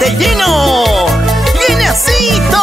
de lleno. ¡Llenecito!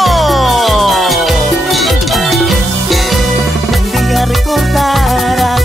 Un día recordarás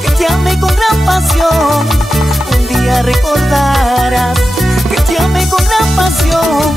que te amé con gran pasión. Un día recordarás que te amé con gran pasión.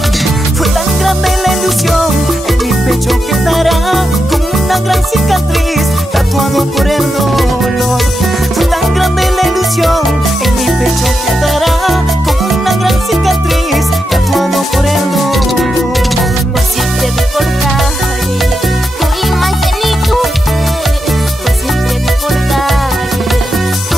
Fue tan grande la ilusión, en mi pecho quedará como una gran cicatriz, tatuado por el dolor.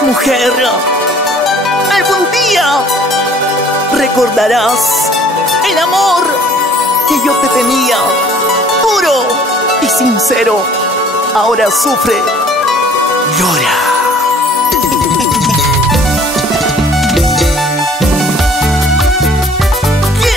¿Sabes, mujer? Algún día recordarás el amor que yo te tenía, puro y sincero. Ahora sufre, llora.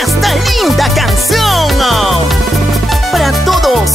Esta linda canción para todos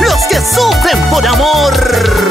los que sufren por amor.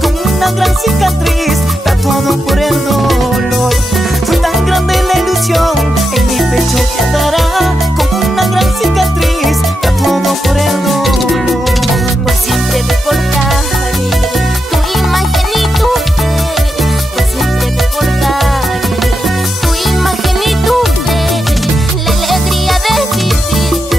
Como una gran cicatriz, tatuado por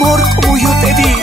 amor como yo te di.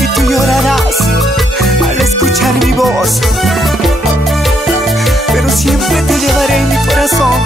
Y tú llorarás al escuchar mi voz. Pero siempre te llevaré en mi corazón.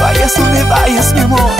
Vayas donde vayas, mi amor.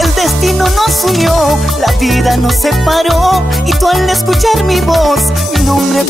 El destino nos unió, la vida nos separó y tú al escuchar mi voz, mi nombre